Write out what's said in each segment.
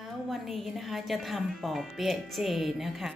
คะวันนี้นะคะจะทำปอเปี๊ยะเจนะคะ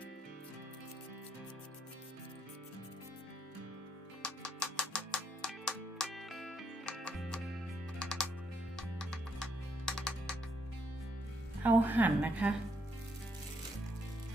เอาหั่นนะคะ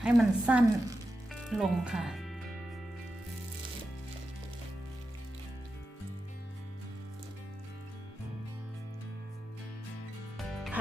ให้มันสั้นลงค่ะ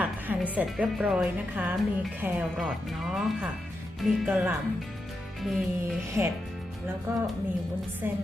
ผักหั่นเสร็จเรียบร้อยนะคะ มีแครอทเนาะค่ะ มีกระหล่ำมีเห็ด แล้วก็มีวุ้นเส้น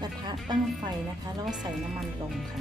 กระทะตั้งไฟนะคะ แล้วใส่น้ำมันลงค่ะ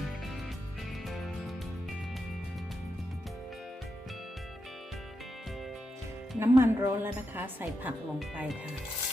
น้ำมันร้อนแล้วนะคะ ใส่ผักลงไปค่ะ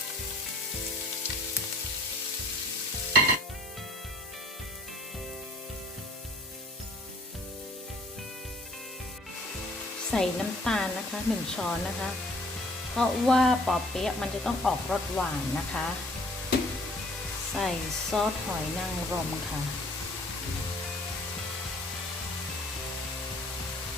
ใส่น้ำตาลนะคะหนึ่งช้อนนะคะ เพราะว่าปอเปี๊ยะมันจะต้องออกรสหวานนะคะ ใส่ซอสหอยนางรมค่ะ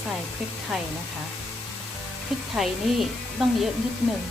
ใส่พริกไทยนะคะพริกไทยนี่ต้องเยอะนิดหนึ่ง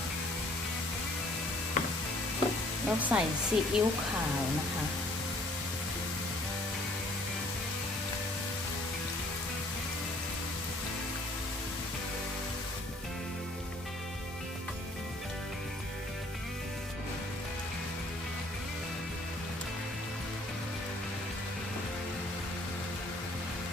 แล้วใส่ซีอิ๊วขาวนะคะ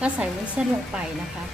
ก็ใส่วุ้นเส้นลงไปนะคะ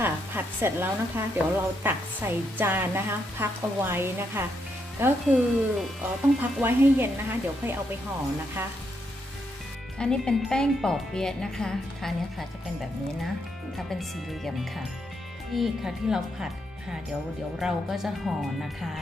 ค่ะผัดเสร็จแล้วนะคะ เดี๋ยวเราตักใส่จานนะคะ พักเอาไว้นะคะ ก็คืออต้องพักไว้ให้เย็นนะคะ เดี๋ยวค่อยเอาไปห่อนะคะ อันนี้เป็นแป้งปอเปี๊ยะนะคะค่ะเนี้ยค่ะจะเป็นแบบนี้นะถ้าเป็นสี่เหลี่ยมค่ะที่ค่ะที่เราผัดค่ะเดี๋ยวเดี๋ยวเราก็จะห่อนะคะ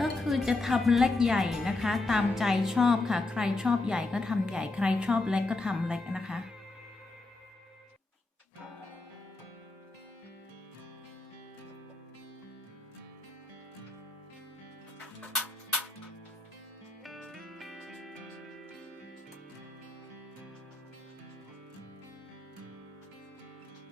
ก็คือจะทำเล็กใหญ่นะคะ ตามใจชอบค่ะ ใครชอบใหญ่ก็ทำใหญ่ ใครชอบเล็กก็ทำเล็กนะคะ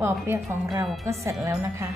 ปอเปี๊ยะของเราก็เสร็จแล้วนะคะ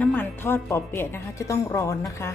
น้ำมันทอดปอเปี๊ยะนะคะจะต้องร้อนนะคะ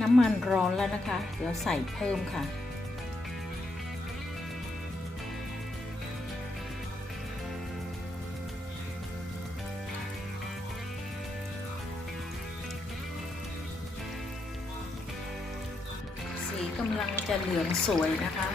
น้ำมันร้อนแล้วนะคะ เดี๋ยวใส่เพิ่มค่ะ สีกำลังจะเหลืองสวยนะคะ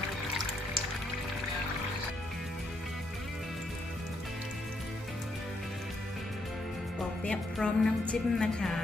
ปอเปี๊ยะพร้อมน้ำจิ้มนะคะ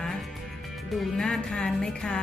ดูน่าทานไหมคะ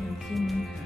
น้ำจิ้ม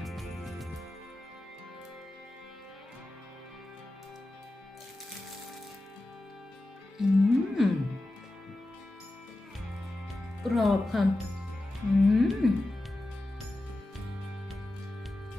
กรอบค่ะ อืม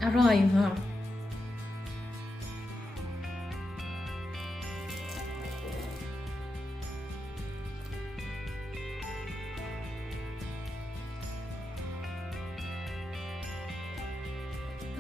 อร่อยค่ะ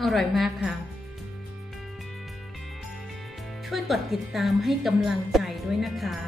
อร่อยมากค่ะ ช่วยกดติดตามให้กำลังใจด้วยนะคะ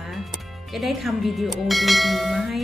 จะได้ทำวิดีโอดีๆมาให้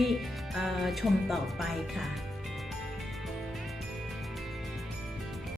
ชมต่อไปค่ะ